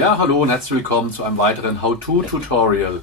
Ja, hallo und herzlich willkommen zu einem weiteren How-To-Tutorial.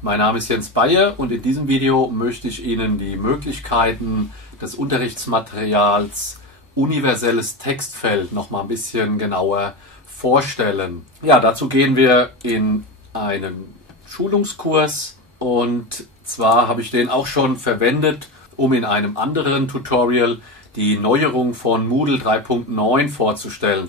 Mein Name ist Jens Bayer und in diesem Video möchte ich Ihnen die Möglichkeiten des Unterrichtsmaterials universelles Textfeld noch mal ein bisschen genauer vorstellen. Ja, dazu gehen wir in einen Schulungskurs und zwar habe ich den auch schon verwendet, um in einem anderen Tutorial die Neuerung von Moodle 3.9 vorzustellen.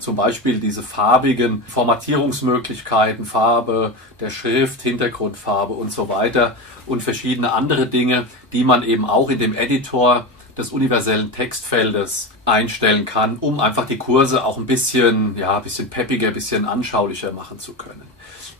Zum Beispiel diese farbigen Formatierungsmöglichkeiten, Farbe der Schrift, Hintergrundfarbe und so weiter und verschiedene andere Dinge, die man eben auch in dem Editor des universellen Textfeldes einstellen kann, um einfach die Kurse auch ein bisschen, ja, ein bisschen peppiger, ein bisschen anschaulicher machen zu können.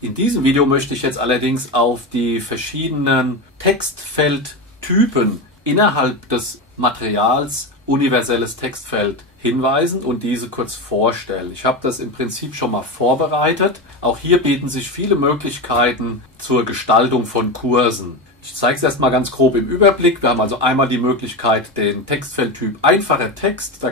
In diesem Video möchte ich jetzt allerdings auf die verschiedenen Textfeldtypen innerhalb des Materials universelles Textfeld hinweisen und diese kurz vorstellen. Ich habe das im Prinzip schon mal vorbereitet. Auch hier bieten sich viele Möglichkeiten zur Gestaltung von Kursen. Ich zeige es erstmal ganz grob im Überblick. Wir haben also einmal die Möglichkeit, den Textfeldtyp einfacher Text. Da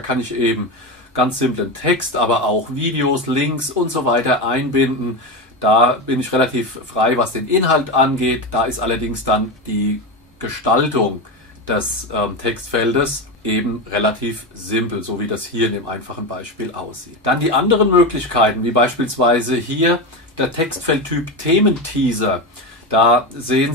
kann ich eben ganz simplen Text, aber auch Videos, Links und so weiter einbinden. Da bin ich relativ frei, was den Inhalt angeht. Da ist allerdings dann die Gestaltung des ähm, Textfeldes eben relativ simpel, so wie das hier in dem einfachen Beispiel aussieht. Dann die anderen Möglichkeiten, wie beispielsweise hier der Textfeldtyp Thementeaser. Da sehen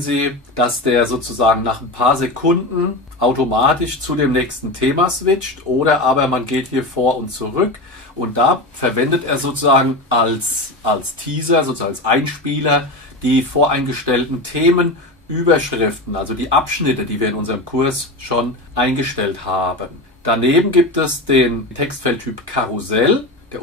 Sie, dass der sozusagen nach ein paar Sekunden automatisch zu dem nächsten Thema switcht oder aber man geht hier vor und zurück und da verwendet er sozusagen als, als Teaser, sozusagen als Einspieler die voreingestellten Themen Überschriften, also die Abschnitte, die wir in unserem Kurs schon eingestellt haben. Daneben gibt es den Textfeldtyp Karussell. Der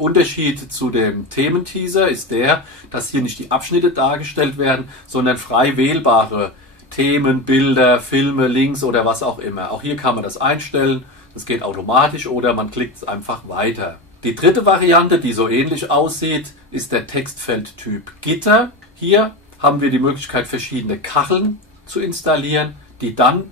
Unterschied zu dem Thementeaser ist der, dass hier nicht die Abschnitte dargestellt werden, sondern frei wählbare Themen, Bilder, Filme, Links oder was auch immer. Auch hier kann man das einstellen. Das geht automatisch oder man klickt einfach weiter. Die dritte Variante, die so ähnlich aussieht, ist der Textfeldtyp Gitter. Hier haben wir die Möglichkeit, verschiedene Kacheln zu installieren, die dann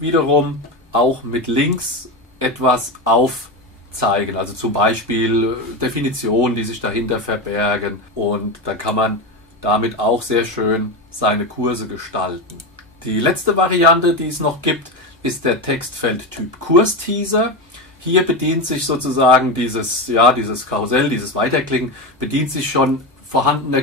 wiederum auch mit Links etwas aufzeigen. Also zum Beispiel äh, Definitionen, die sich dahinter verbergen. Und dann kann man damit auch sehr schön seine Kurse gestalten. Die letzte Variante, die es noch gibt, ist der Textfeldtyp Kursteaser. Hier bedient sich sozusagen dieses, ja, dieses Karussell, dieses Weiterklicken, bedient sich schon vorhandener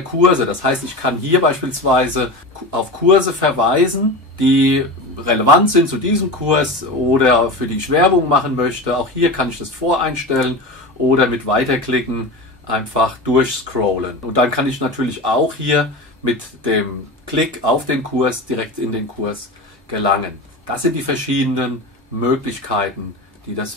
Kurse. Das heißt, ich kann hier beispielsweise auf Kurse verweisen, die relevant sind zu diesem Kurs oder für die ich Werbung machen möchte. Auch hier kann ich das voreinstellen oder mit Weiterklicken einfach durchscrollen. Und dann kann ich natürlich auch hier mit dem Klick auf den Kurs direkt in den Kurs gelangen. Das sind die verschiedenen Möglichkeiten, die das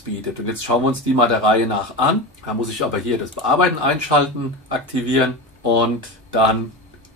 bietet. Und jetzt schauen wir uns die mal der Reihe nach an. Da muss ich aber hier das Bearbeiten einschalten, aktivieren und dann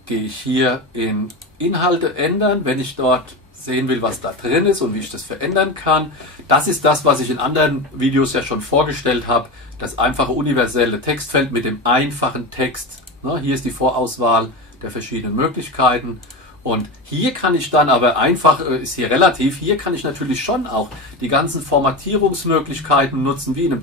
gehe ich hier in Inhalte ändern, wenn ich dort sehen will, was da drin ist und wie ich das verändern kann. Das ist das, was ich in anderen Videos ja schon vorgestellt habe. Das einfache universelle Textfeld mit dem einfachen Text. Hier ist die Vorauswahl der verschiedenen Möglichkeiten. Und hier kann ich dann aber einfach, äh, ist hier relativ, hier kann ich natürlich schon auch die ganzen Formatierungsmöglichkeiten nutzen, wie in einem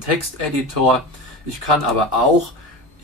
Texteditor. Ich kann aber auch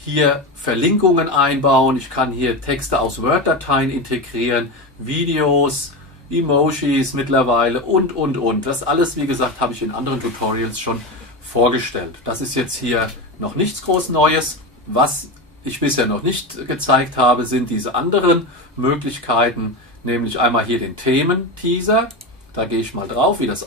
hier Verlinkungen einbauen, ich kann hier Texte aus Word-Dateien integrieren, Videos, Emojis mittlerweile und, und, und. Das alles, wie gesagt, habe ich in anderen Tutorials schon vorgestellt. Das ist jetzt hier noch nichts groß Neues. Was ich bisher noch nicht gezeigt habe, sind diese anderen Möglichkeiten, nämlich einmal hier den Themen-Teaser. Da gehe ich mal drauf, wie das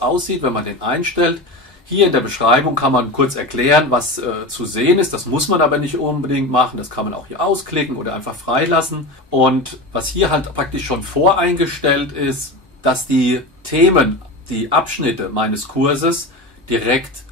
aussieht, wenn man den einstellt. Hier in der Beschreibung kann man kurz erklären, was äh, zu sehen ist. Das muss man aber nicht unbedingt machen. Das kann man auch hier ausklicken oder einfach freilassen. Und was hier halt praktisch schon voreingestellt ist, dass die Themen, die Abschnitte meines Kurses direkt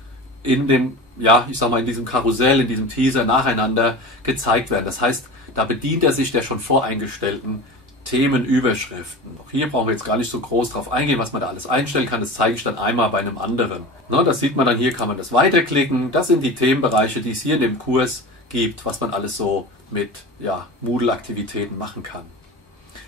in dem, ja, ich sag mal, in diesem Karussell, in diesem Teaser nacheinander gezeigt werden. Das heißt, da bedient er sich der schon voreingestellten Themenüberschriften. Auch hier brauchen wir jetzt gar nicht so groß drauf eingehen, was man da alles einstellen kann. Das zeige ich dann einmal bei einem anderen. Ne, das sieht man dann hier, kann man das weiterklicken. Das sind die Themenbereiche, die es hier in dem Kurs gibt, was man alles so mit ja, Moodle-Aktivitäten machen kann.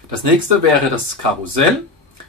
Das nächste wäre das Karussell.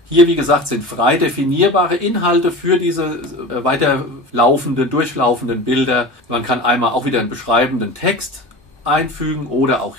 Hier, wie gesagt, sind frei definierbare Inhalte für diese äh, weiterlaufenden, durchlaufenden Bilder. Man kann einmal auch wieder einen beschreibenden Text einfügen oder auch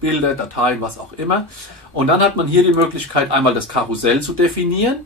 Bilder, Dateien, was auch immer. Und dann hat man hier die Möglichkeit, einmal das Karussell zu definieren.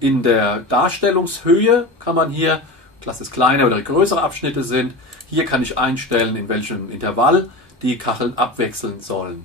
In der Darstellungshöhe kann man hier, dass es kleine oder größere Abschnitte sind, hier kann ich einstellen, in welchem Intervall die Kacheln abwechseln sollen.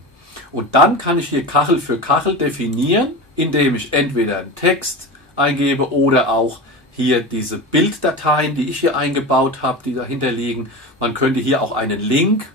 Und dann kann ich hier Kachel für Kachel definieren, indem ich entweder einen Text eingebe oder auch hier diese Bilddateien, die ich hier eingebaut habe, die dahinter liegen. Man könnte hier auch einen Link,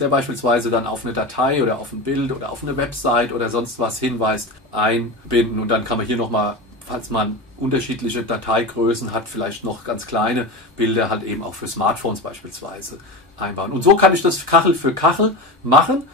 der beispielsweise dann auf eine Datei oder auf ein Bild oder auf eine Website oder sonst was hinweist, einbinden. Und dann kann man hier nochmal, falls man unterschiedliche Dateigrößen hat, vielleicht noch ganz kleine Bilder halt eben auch für Smartphones beispielsweise einbauen. Und so kann ich das Kachel für Kachel machen.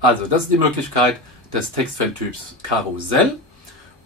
Also das ist die Möglichkeit des Textfeldtyps Karussell.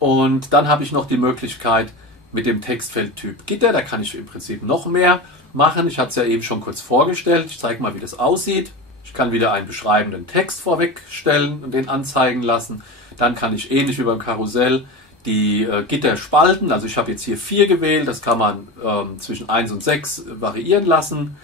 Und dann habe ich noch die Möglichkeit mit dem Textfeldtyp Gitter. Da kann ich im Prinzip noch mehr machen. Ich habe es ja eben schon kurz vorgestellt. Ich zeige mal, wie das aussieht. Ich kann wieder einen beschreibenden Text vorwegstellen und den anzeigen lassen. Dann kann ich ähnlich wie beim Karussell die äh, Gitter spalten. Also ich habe jetzt hier vier gewählt. Das kann man ähm, zwischen 1 und 6 variieren lassen.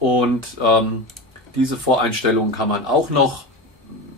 Und ähm, diese Voreinstellungen kann man auch noch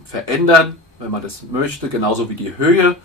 verändern, wenn man das möchte, genauso wie die Höhe.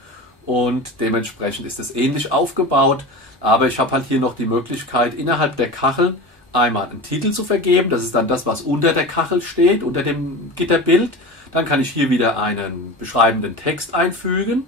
Und dementsprechend ist es ähnlich aufgebaut. Aber ich habe halt hier noch die Möglichkeit, innerhalb der Kachel einmal einen Titel zu vergeben. Das ist dann das, was unter der Kachel steht, unter dem Gitterbild. Dann kann ich hier wieder einen beschreibenden Text einfügen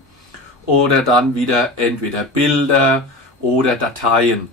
oder dann wieder entweder Bilder oder Dateien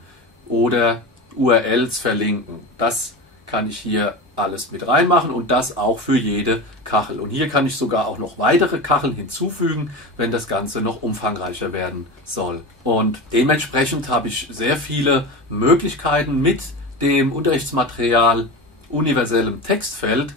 oder URLs verlinken. Das kann ich hier alles mit reinmachen und das auch für jede Kachel. Und hier kann ich sogar auch noch weitere Kacheln hinzufügen, wenn das Ganze noch umfangreicher werden soll. Und dementsprechend habe ich sehr viele Möglichkeiten mit dem Unterrichtsmaterial universellem Textfeld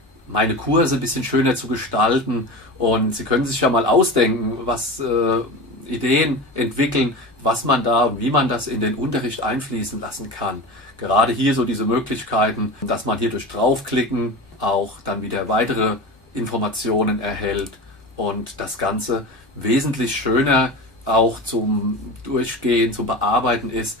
meine Kurse ein bisschen schöner zu gestalten. Und Sie können sich ja mal ausdenken, was äh, Ideen entwickeln, was man da, wie man das in den Unterricht einfließen lassen kann. Gerade hier so diese Möglichkeiten, dass man hier durch draufklicken auch dann wieder weitere Informationen erhält und das Ganze wesentlich schöner auch zum Durchgehen, zum Bearbeiten ist,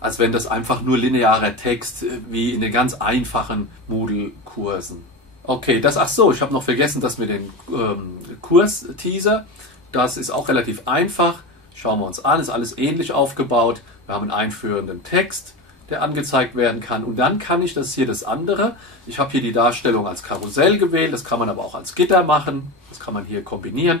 als wenn das einfach nur linearer Text äh, wie in den ganz einfachen Moodle-Kursen. Okay, das, ach so, ich habe noch vergessen, das mit dem ähm, Kurs-Teaser. Das ist auch relativ einfach. Schauen wir uns an, ist alles ähnlich aufgebaut. Wir haben einen einführenden Text, der angezeigt werden kann. Und dann kann ich, das hier das andere, ich habe hier die Darstellung als Karussell gewählt, das kann man aber auch als Gitter machen. Das kann man hier kombinieren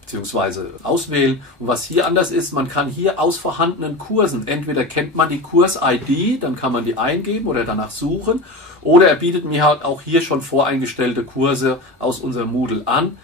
bzw. auswählen. Und was hier anders ist, man kann hier aus vorhandenen Kursen, entweder kennt man die Kurs-ID, dann kann man die eingeben oder danach suchen, oder er bietet mir halt auch hier schon voreingestellte Kurse aus unserem Moodle an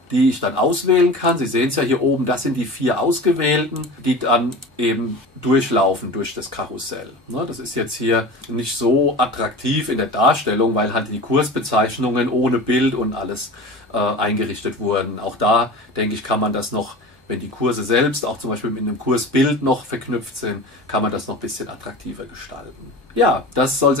die ich dann auswählen kann. Sie sehen es ja hier oben, das sind die vier ausgewählten, die dann eben durchlaufen durch das Karussell. Ne, das ist jetzt hier nicht so attraktiv in der Darstellung, weil halt die Kursbezeichnungen ohne Bild und alles äh, eingerichtet wurden. Auch da, denke ich, kann man das noch wenn die Kurse selbst auch zum Beispiel mit einem Kursbild noch verknüpft sind, kann man das noch ein bisschen attraktiver gestalten. Ja, das soll es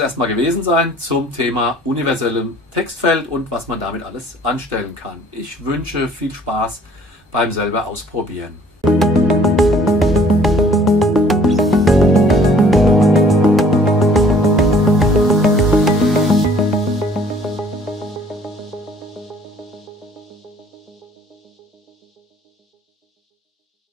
erstmal gewesen sein zum Thema universellem Textfeld und was man damit alles anstellen kann. Ich wünsche viel Spaß beim selber ausprobieren.